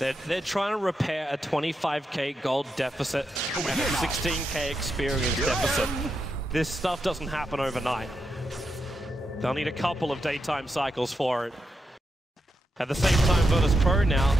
They're, they're trying to repair a 25k gold deficit and a 16k experience deficit. This stuff doesn't happen overnight. They'll need a couple of daytime cycles for it. At the same time, Virtus Pro now,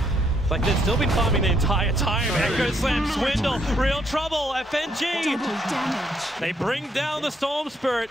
like they've still been farming the entire time. Echo Slam, Swindle, real trouble, FNG. They bring down the Storm Spirit.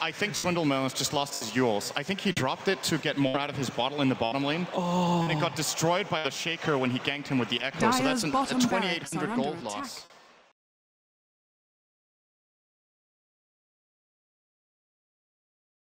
I think Swindle Swindlemaster just lost his Euls. I think he dropped it to get more out of his bottle in the bottom lane. Oh. And it got destroyed by the Shaker when he ganked him with the Echo. so that's an, a 2,800 gold loss.